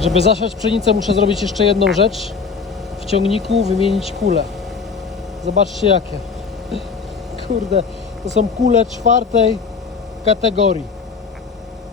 Żeby zasiać pszenicę muszę zrobić jeszcze jedną rzecz. W ciągniku wymienić kule. Zobaczcie jakie. Kurde, to są kule czwartej kategorii.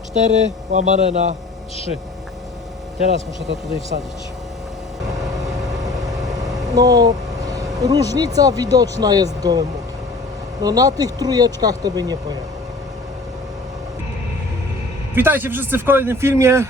4 łamane na 3. Teraz muszę to tutaj wsadzić. No, różnica widoczna jest gołym. No na tych trójeczkach to by nie pojechał. Witajcie wszyscy w kolejnym filmie.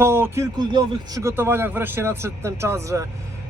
Po kilkudniowych przygotowaniach wreszcie nadszedł ten czas, że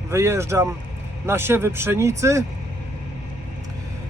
wyjeżdżam na siewy pszenicy.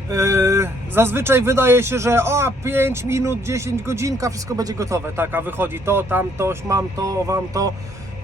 Yy, zazwyczaj wydaje się, że o 5 minut, 10 godzinka wszystko będzie gotowe. Tak, a wychodzi to, tamto, mam to, wam to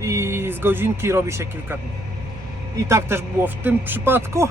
i z godzinki robi się kilka dni. I tak też było w tym przypadku.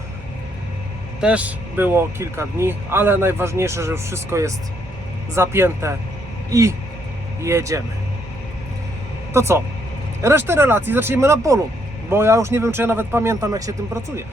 Też było kilka dni, ale najważniejsze, że już wszystko jest zapięte i jedziemy. To co? Resztę relacji zacznijmy na polu, bo ja już nie wiem, czy ja nawet pamiętam, jak się tym pracuje.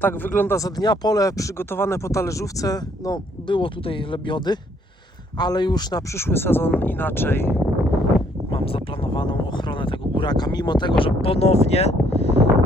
Tak wygląda za dnia pole przygotowane po talerzówce. No, było tutaj lebiody, ale już na przyszły sezon inaczej mam zaplanowaną ochronę tego buraka, mimo tego, że ponownie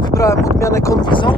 wybrałem odmianę Conviso.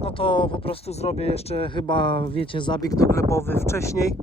No to po prostu zrobię jeszcze chyba, wiecie, zabieg doglebowy wcześniej,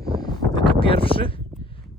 jako pierwszy,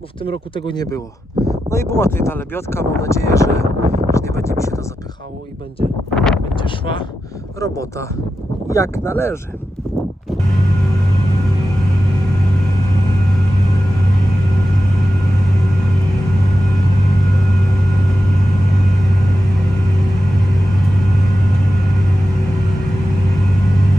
bo w tym roku tego nie było. No i była tutaj ta lebiotka, mam nadzieję, że, że nie będzie mi się to zapychało i będzie, będzie szła robota jak należy.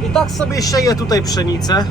I tak sobie sieję tutaj pszenicę.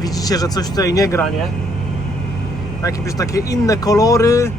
Widzicie, że coś tutaj nie gra, nie? Jakieś takie inne kolory,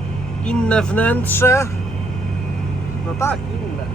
inne wnętrze. No tak, inne.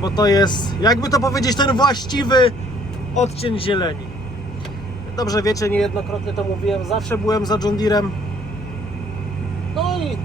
Bo to jest, jakby to powiedzieć, ten właściwy odcień zieleni. Dobrze wiecie, niejednokrotnie to mówiłem, zawsze byłem za John Deerem. No i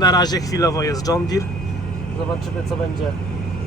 na razie chwilowo jest John Deere. Zobaczymy co będzie,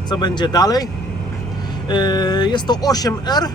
co będzie dalej. Yy, Jest to 8R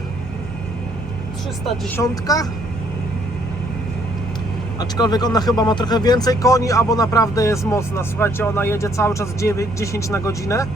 310 Aczkolwiek ona chyba ma trochę więcej koni, albo naprawdę jest mocna. Słuchajcie, ona jedzie cały czas 9, 10 na godzinę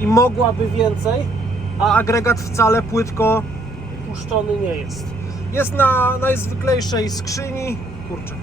i mogłaby więcej, a agregat wcale płytko puszczony nie jest. Jest na najzwyklejszej skrzyni, kurczę,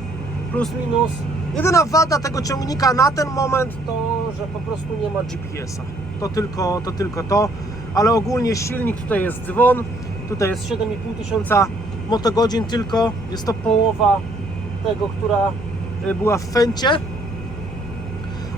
plus minus. Jedyna wada tego ciągnika na ten moment to, że po prostu nie ma GPS-a. To tylko to, tylko to. Ale ogólnie silnik tutaj jest dzwon, tutaj jest 7,5 tysiąca motogodzin tylko, jest to połowa tego, która y, była w Fencie,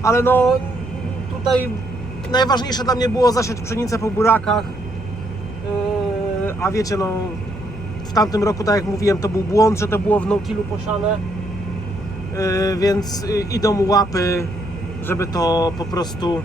ale no tutaj najważniejsze dla mnie było zasiać pszenicę po burakach, Yy, a wiecie no w tamtym roku, tak jak mówiłem, to był błąd, że to było w no-killu posiane, Yy, więc idą łapy, żeby to po prostu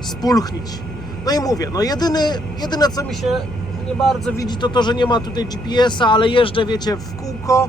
spulchnić. No i mówię, no jedyny, jedyne co mi się nie bardzo widzi to to, że nie ma tutaj GPS-a, ale jeżdżę, wiecie, w kółko,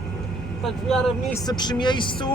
tak w miarę miejsce przy miejscu.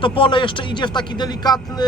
To pole jeszcze idzie w taki delikatny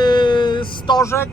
stożek,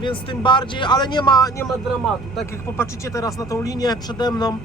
więc tym bardziej, ale nie ma, nie ma dramatu. Tak jak popatrzycie teraz na tą linię przede mną,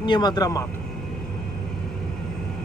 nie ma dramatu.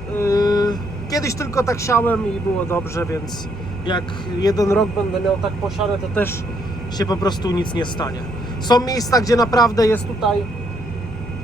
Yy, Kiedyś tylko tak siałem i było dobrze, więc jak jeden rok będę miał tak posiane, to też się po prostu nic nie stanie. Są miejsca, gdzie naprawdę jest tutaj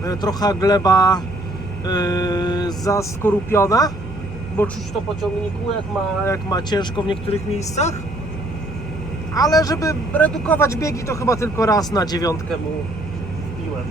e, trochę gleba yy, zaskorupiona, bo czuć to po ciągniku, jak ma, jak ma ciężko w niektórych miejscach. Ale żeby redukować biegi, to chyba tylko raz na dziewiątkę mu wbiłem.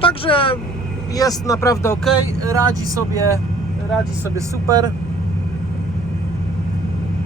Także jest naprawdę ok, radzi sobie, radzi sobie super.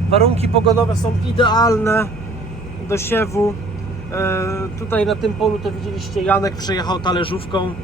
Warunki pogodowe są idealne do siewu. E, tutaj na tym polu to widzieliście, Janek przejechał talerzówką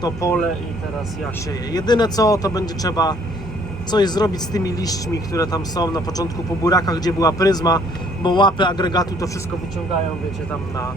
to pole i teraz ja sieję. Jedyne co, to będzie trzeba coś zrobić z tymi liśćmi, które tam są na początku po burakach, gdzie była pryzma, bo łapy agregatu to wszystko wyciągają, wiecie, tam na,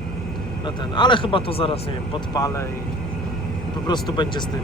na ten. Ale chyba to zaraz, nie wiem, podpalę i po prostu będzie z tym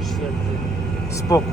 święty spokój.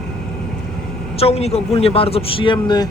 Ciągnik ogólnie bardzo przyjemny.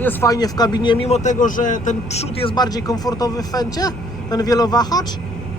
Jest fajnie w kabinie, mimo tego, że ten przód jest bardziej komfortowy w Fencie, ten wielowahacz,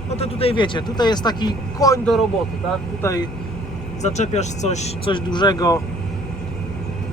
no to tutaj wiecie, tutaj jest taki koń do roboty, tak? Tutaj zaczepiasz coś, coś dużego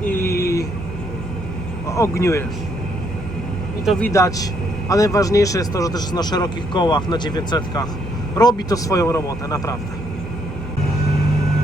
i ogniujesz. I to widać, a najważniejsze jest to, że też jest na szerokich kołach, na 900. Robi to swoją robotę, naprawdę.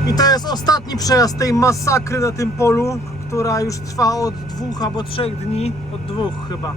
I to jest ostatni przejazd tej masakry na tym polu, która już trwa od dwóch albo trzech dni. Od dwóch chyba.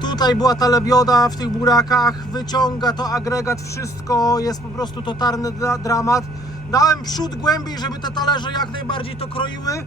Tutaj była ta lebioda w tych burakach, wyciąga to agregat, wszystko jest po prostu totalny dra- dramat. Dałem przód głębiej, żeby te talerze jak najbardziej to kroiły.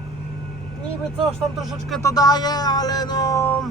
Niby coś tam troszeczkę to daje, ale no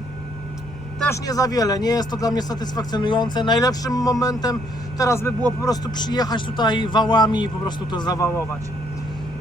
też nie za wiele. Nie jest to dla mnie satysfakcjonujące. Najlepszym momentem teraz by było po prostu przyjechać tutaj wałami i po prostu to zawałować.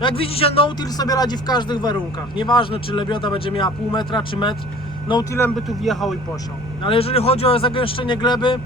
Jak widzicie, Nautil sobie radzi w każdych warunkach. Nieważne, czy lebiota będzie miała pół metra czy metr, Nautilem by tu wjechał i posiał. Ale jeżeli chodzi o zagęszczenie gleby,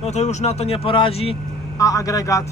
no to już na to nie poradzi, a agregat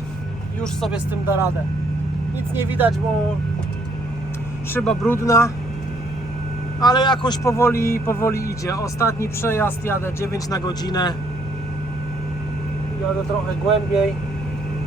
już sobie z tym da radę. Nic nie widać, bo szyba brudna, ale jakoś powoli, powoli idzie. Ostatni przejazd jadę 9 na godzinę. Jadę trochę głębiej,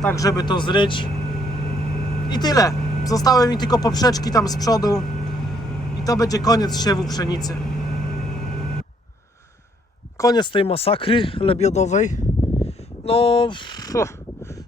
tak żeby to zryć. I tyle. Zostały mi tylko poprzeczki tam z przodu i to będzie koniec siewu pszenicy. Koniec tej masakry lebiodowej. No,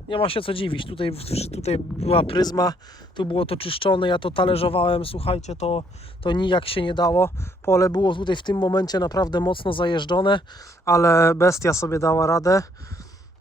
nie ma się co dziwić. Tutaj, tutaj była pryzma, tu było to czyszczone, ja to talerzowałem, słuchajcie, to, to nijak się nie dało. Pole było tutaj w tym momencie naprawdę mocno zajeżdżone, ale bestia sobie dała radę.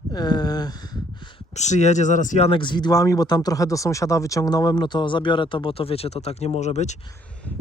Yy, przyjedzie zaraz Janek z widłami, bo tam trochę do sąsiada wyciągnąłem, no to zabiorę to, bo to wiecie, to tak nie może być.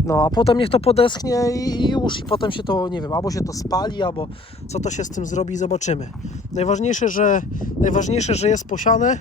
No a potem niech to podeschnie i, i już, i potem się to, nie wiem, albo się to spali, albo co to się z tym zrobi, zobaczymy. Najważniejsze, że, najważniejsze, że jest posiane,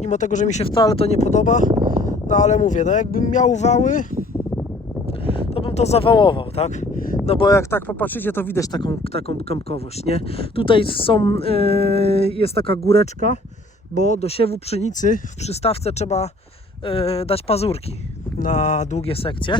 mimo tego, że mi się wcale to nie podoba, no ale mówię, no jakbym miał wały, to bym to zawałował, tak? No bo jak tak popatrzycie, to widać taką, taką kępkowość, nie? Tutaj są, yy, jest taka góreczka, bo do siewu pszenicy w przystawce trzeba yy, dać pazurki na długie sekcje.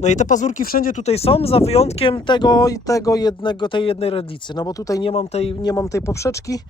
No i te pazurki wszędzie tutaj są, za wyjątkiem tego i tego jednego, tej jednej redlicy. No bo tutaj nie mam tej, nie mam tej poprzeczki,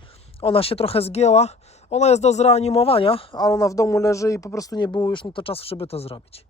ona się trochę zgięła. Ona jest do zreanimowania, ale ona w domu leży i po prostu nie było już na to czasu, żeby to zrobić.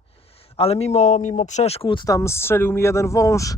Ale mimo, mimo przeszkód, tam strzelił mi jeden wąż,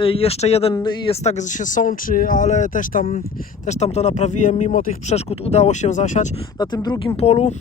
y, jeszcze jeden jest tak, że się sączy, ale też tam, też tam to naprawiłem. Mimo tych przeszkód udało się zasiać. Na tym drugim polu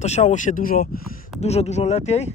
to siało się dużo, dużo, dużo lepiej.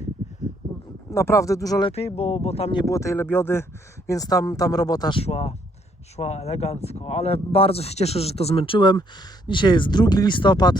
Naprawdę dużo lepiej, bo, bo tam nie było tej lebiody, więc tam, tam robota szła, szła elegancko. Ale bardzo się cieszę, że to zmęczyłem. Dzisiaj jest 2 listopad.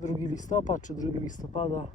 2 listopad czy 2 listopada.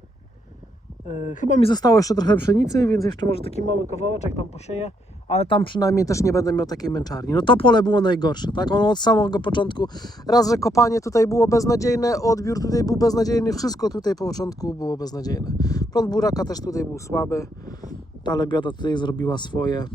Yy, Chyba mi zostało jeszcze trochę pszenicy, więc jeszcze może taki mały kawałeczek tam posieję, ale tam przynajmniej też nie będę miał takiej męczarni. No to pole było najgorsze, tak? Ono od samego początku, raz, że kopanie tutaj było beznadziejne, odbiór tutaj był beznadziejny, wszystko tutaj po początku było beznadziejne. Prąd buraka też tutaj był słaby, ta lebioda tutaj zrobiła swoje.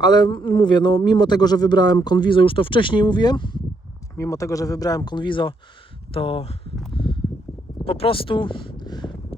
Ale mówię, no mimo tego, że wybrałem konwizo, już to wcześniej mówiłem, mimo tego, że wybrałem konwizo, to po prostu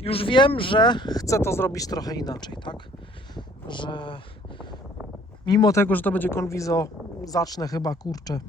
już wiem, że chcę to zrobić trochę inaczej, tak? Że mimo tego, że to będzie konwizo, zacznę chyba kurczę.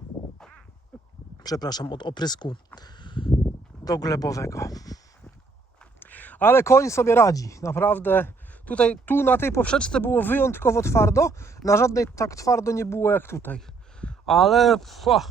Przepraszam, od oprysku do glebowego. Ale koń sobie radzi, naprawdę. Tutaj, tu na tej poprzeczce było wyjątkowo twardo, na żadnej tak twardo nie było jak tutaj. Ale pua,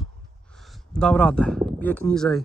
dał radę, bieg niżej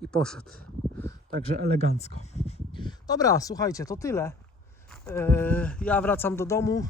i poszedł. Także elegancko. Dobra, słuchajcie, to tyle. Yy, Ja wracam do domu.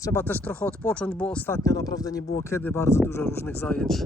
Trzeba też trochę odpocząć, bo ostatnio naprawdę nie było kiedy bardzo dużo różnych zajęć.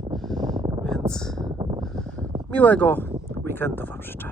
Więc miłego weekendu Wam życzę.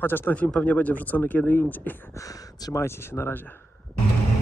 Chociaż ten film pewnie będzie wrzucony kiedy indziej. Trzymajcie się na razie.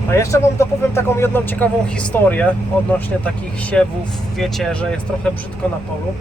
A jeszcze Wam dopowiem taką jedną ciekawą historię odnośnie takich siewów. Wiecie, że jest trochę brzydko na polu.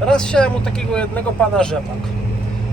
Raz siałem u takiego jednego pana rzepak.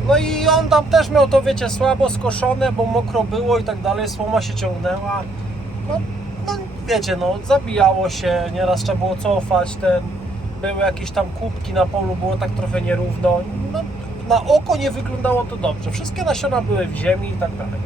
No i on tam też miał to, wiecie, słabo skoszone, bo mokro było i tak dalej, słoma się ciągnęła. No, no wiecie, no, zabijało się, nieraz trzeba było cofać, ten, były jakieś tam kubki na polu, było tak trochę nierówno. No, na oko nie wyglądało to dobrze. Wszystkie nasiona były w ziemi i tak dalej.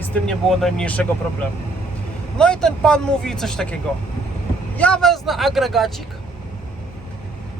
I z tym nie było najmniejszego problemu. No i ten pan mówi coś takiego. Ja wezmę agregacik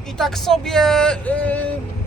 i tak sobie yy,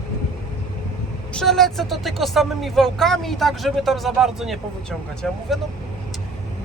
przelecę to tylko samymi wałkami, tak żeby tam za bardzo nie powyciągać. Ja mówię, no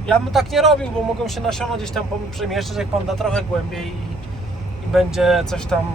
ja bym tak nie robił, bo mogą się nasiona gdzieś tam przemieszczać, jak pan da trochę głębiej i, i będzie coś tam.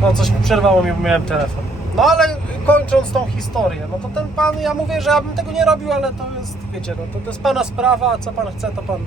No coś mi przerwało mi, bo miałem telefon. No ale kończąc tą historię, no to ten pan, ja mówię, że ja bym tego nie robił, ale to jest, wiecie, no to, to jest pana sprawa, co pan chce, to pan,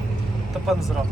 to pan zrobi.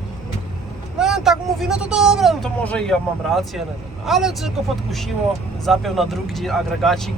No i on tak mówi, no to dobra, no to może i ja mam rację, ale go podkusiło, zapiął na drugi agregacik,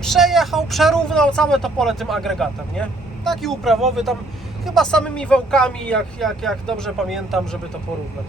przejechał, przerównał całe to pole tym agregatem, nie? Taki uprawowy, tam chyba samymi wałkami, jak, jak, jak dobrze pamiętam, żeby to porównać.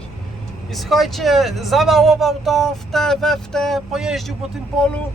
I słuchajcie, zawałował to w te, we w te, pojeździł po tym polu.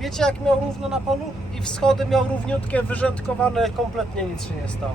Wiecie jak miał równo na polu? I wschody miał równiutkie, wyrzędkowane, kompletnie nic się nie stało.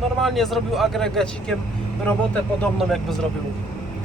Normalnie zrobił agregacikiem robotę podobną jakby zrobił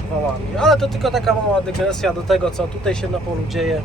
wałami. Ale to tylko taka mała dygresja do tego, co tutaj się na polu dzieje. Yy,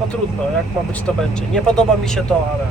No trudno, jak ma być to będzie. Nie podoba mi się to, ale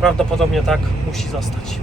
prawdopodobnie tak musi zostać.